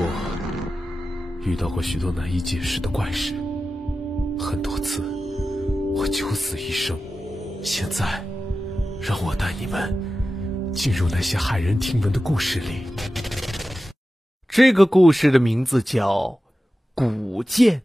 我遇到过许多难以解释的怪事，很多次我九死一生。现在，让我带你们进入那些骇人听闻的故事里。这个故事的名字叫《古剑》。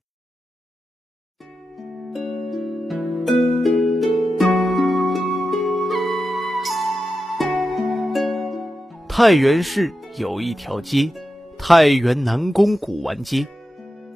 太原市有一条街，太原南宫古玩街。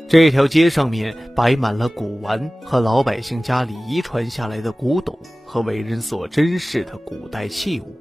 这条街上面摆满了古玩和老百姓家里遗传下来的古董和为人所珍视的古代器物，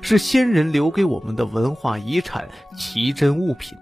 是先人留给我们的文化遗产、奇珍物品。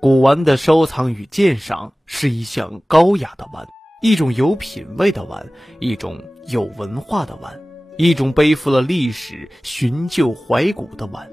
古玩的收藏与鉴赏是一项高雅的玩，一种有品位的玩，一种有文化的玩，一种背负了历史、寻旧怀古的玩。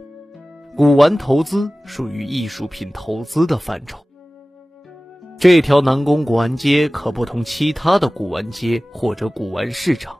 古玩投资属于艺术品投资的范畴。这条南宫古玩街可不同其他的古玩街或者古玩市场，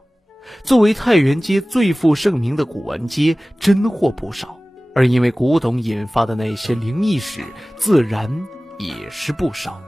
作为太原街最负盛名的古玩街，真货不少，而因为古董引发的那些灵异史，自然也是不少。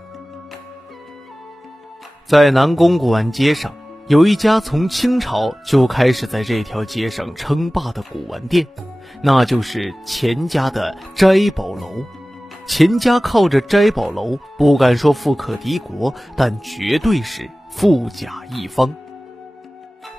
在南宫古玩街上，有一家从清朝就开始在这条街上称霸的古玩店。那就是钱家的斋宝楼，钱家靠着斋宝楼，不敢说富可敌国，但绝对是富甲一方。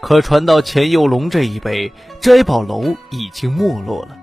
可传到钱佑龙这一辈，斋宝楼已经没落了，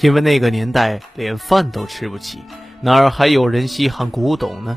因为那个年代连饭都吃不起，哪儿还有人稀罕古董呢？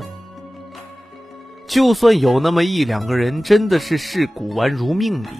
就算有那么一两个人真的是视古玩如命的。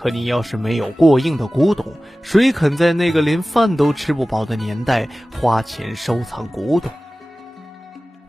可你要是没有过硬的古董，谁肯在那个连饭都吃不饱的年代花钱收藏古董？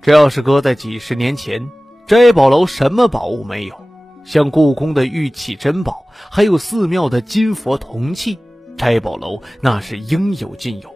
这要是搁在几十年前，斋宝楼什么宝物没有？像故宫的玉器珍宝，还有寺庙的金佛铜器，斋宝楼那是应有尽有。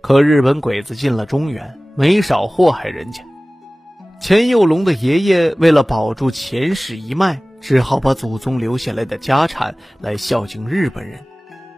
可日本鬼子进了中原，没少祸害人家。钱佑龙的爷爷为了保住钱氏一脉。只好把祖宗留下来的家产来孝敬日本人，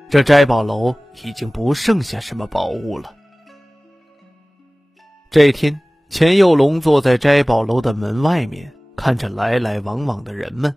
这斋宝楼已经不剩下什么宝物了。这天，钱佑龙坐在斋宝楼的门外面，看着来来往往的人们，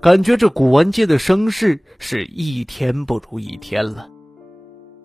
感觉这古玩界的声势是一天不如一天了。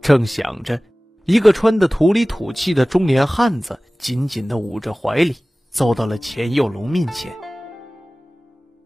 正想着，一个穿的土里土气的中年汉子紧紧地捂着怀里，走到了钱佑龙面前。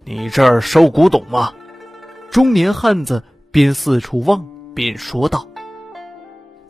你这儿收古董吗？中年汉子边四处望边说道。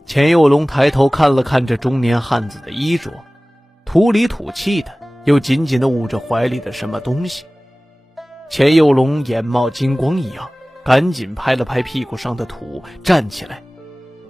钱佑龙抬头看了看这中年汉子的衣着，土里土气的，又紧紧的捂着怀里的什么东西。钱佑龙眼冒金光一样，赶紧拍了拍屁股上的土，站起来，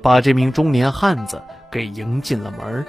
把这名中年汉子给迎进了门。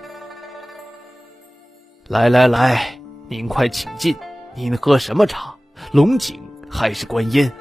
来来来，您快请进，您喝什么茶？龙井还是观音？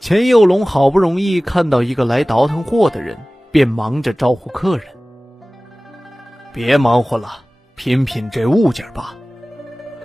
钱佑龙好不容易看到一个来倒腾货的人，便忙着招呼客人：“别忙活了，品品这物件吧。”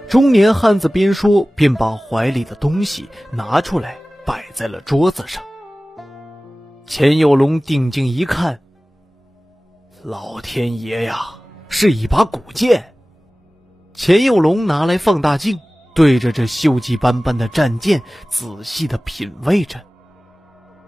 中年汉子边说边把怀里的东西拿出来，摆在了桌子上。钱佑龙定睛一看，老天爷呀，是一把古剑！钱佑龙拿来放大镜。对着这锈迹斑斑的战舰仔细的品味着，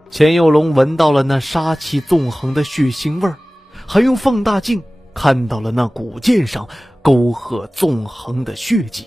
钱佑龙闻到了那杀气纵横的血腥味儿，还用放大镜看到了那古剑上沟壑纵横的血迹。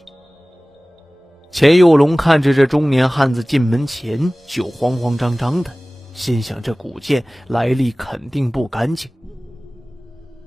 钱佑龙看着这中年汉子进门前就慌慌张张的，心想这古剑来历肯定不干净。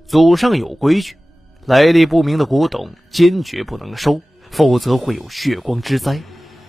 祖上有规矩，来历不明的古董坚决不能收。否则会有血光之灾，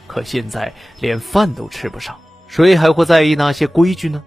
可现在连饭都吃不上，谁还会在意那些规矩呢？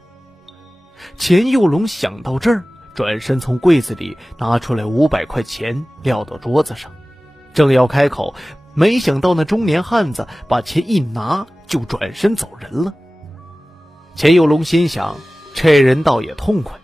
钱佑龙想到这儿，转身从柜子里拿出来五百块钱，撂到桌子上，正要开口，没想到那中年汉子把钱一拿就转身走人了。钱佑龙心想：这人倒也痛快。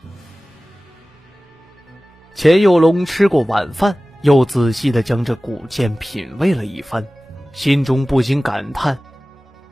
钱佑龙吃过晚饭。又仔细的将这古剑品味了一番，心中不禁感叹：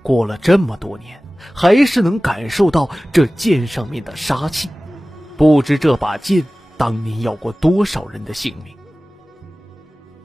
过了这么多年，还是能感受到这剑上面的杀气。不知这把剑当年要过多少人的性命。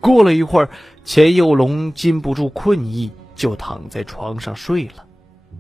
过了一会儿，钱佑龙禁不住困意，就躺在床上睡了，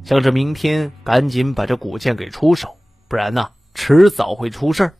想着明天赶紧把这古剑给出手，不然呢，迟早会出事儿。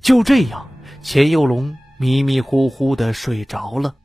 就这样，钱佑龙迷迷糊糊的睡着了。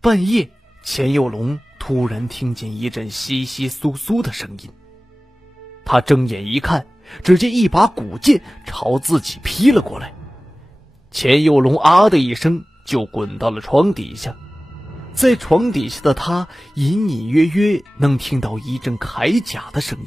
半夜，钱佑龙突然听见一阵窸窸窣窣的声音。他睁眼一看，只见一把古剑朝自己劈了过来。钱佑龙啊的一声就滚到了床底下，在床底下的他隐隐约约能听到一阵铠甲的声音，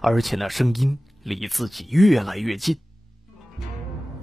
而且那声音离自己越来越近。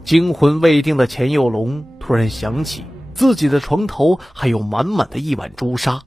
惊魂未定的钱佑龙突然想起。自己的床头还有满满的一碗朱砂，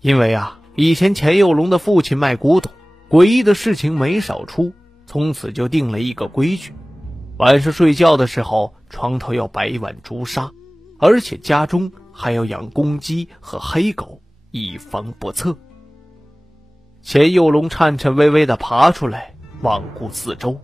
因为啊，以前钱佑龙的父亲卖古董，诡异的事情没少出，从此就定了一个规矩：晚上睡觉的时候，床头要摆一碗朱砂，而且家中还要养公鸡和黑狗，以防不测。钱佑龙颤颤巍巍地爬出来，望顾四周，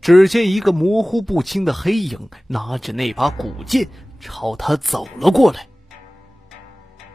只见一个模糊不清的黑影拿着那把古剑。朝他走了过来，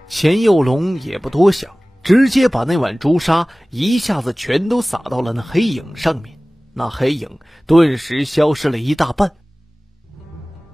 钱佑龙也不多想，直接把那碗朱砂一下子全都撒到了那黑影上面，那黑影顿时消失了一大半。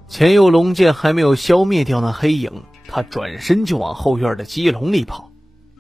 钱佑龙见还没有消灭掉那黑影，他转身就往后院的鸡笼里跑，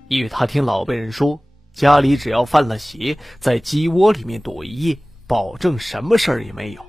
因为他听老辈人说，家里只要犯了邪，在鸡窝里面躲一夜，保证什么事儿也没有。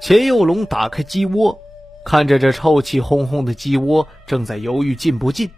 钱佑龙打开鸡窝。看着这臭气烘烘的鸡窝，正在犹豫进不进，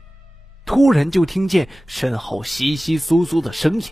突然就听见身后窸窸窣窣的声音。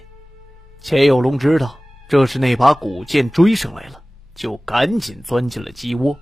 钱有龙知道这是那把古剑追上来了，就赶紧钻进了鸡窝。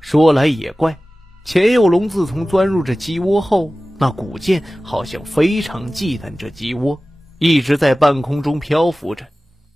说来也怪，钱有龙自从钻入这鸡窝后，那古剑好像非常忌惮这鸡窝，一直在半空中漂浮着，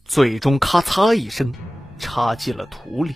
最终咔嚓一声插进了土里。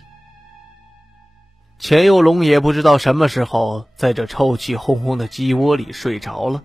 钱佑龙也不知道什么时候在这臭气烘烘的鸡窝里睡着了。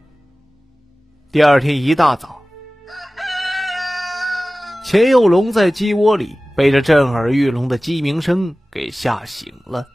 第二天一大早，钱佑龙在鸡窝里被这震耳欲聋的鸡鸣声给吓醒了。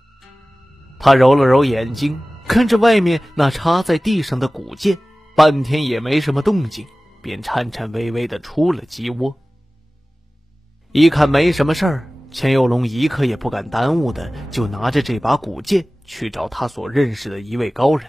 他揉了揉眼睛，看着外面那插在地上的古剑，半天也没什么动静，便颤颤巍巍的出了鸡窝。一看没什么事儿。钱佑龙一刻也不敢耽误的，就拿着这把古剑去找他所认识的一位高人。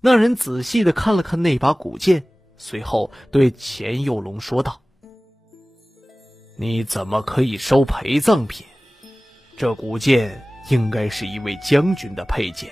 那人仔细的看了看那把古剑，随后对钱佑龙说道：“你怎么可以收陪葬品？这古剑应该是一位将军的佩剑。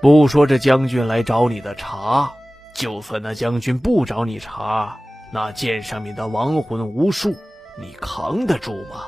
不说这将军来找你的茬，就算那将军不找你茬，那剑上面的亡魂无数，你扛得住吗？”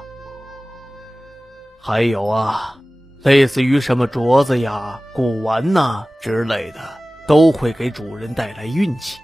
还有啊，类似于什么镯子呀、古玩呐之类的，都会给主人带来运气。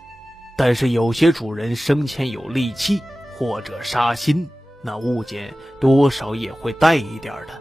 但是有些主人生前有戾气或者杀心，那物件多少也会带一点的。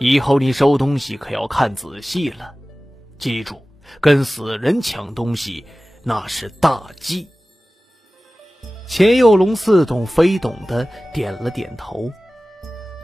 以后你收东西可要看仔细了，记住，跟死人抢东西那是大忌。钱佑龙似懂非懂的点了点头。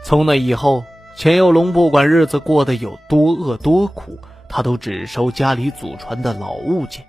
从那以后。钱佑龙不管日子过得有多饿多苦，他都只收家里祖传的老物件，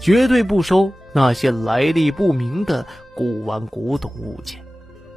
绝对不收那些来历不明的古玩古董物件。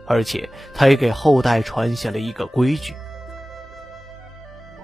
而且，他也给后代传下了一个规矩：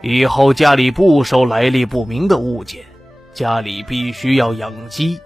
以后家里不收来历不明的物件，家里必须要养鸡，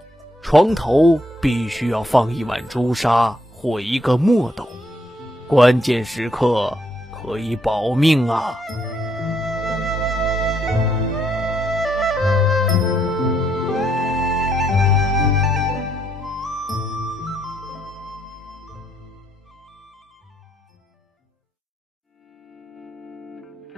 床头必须要放一碗朱砂或一个墨斗，关键时刻。可以保命啊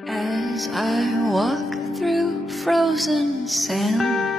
！As I walk through frozen sands,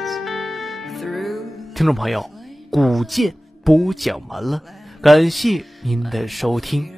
听众朋友，古剑播讲完了，感谢您的收听。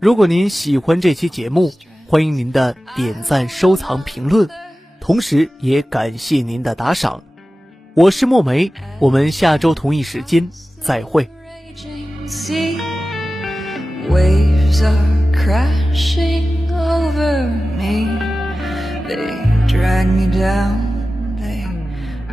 如果您喜欢这期节目，欢迎您的点赞、收藏、评论，同时也感谢您的打赏。我是墨梅，我们下周同一时间再会。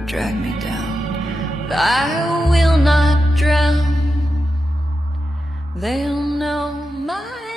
Drag me down, I will not drown. They'll know my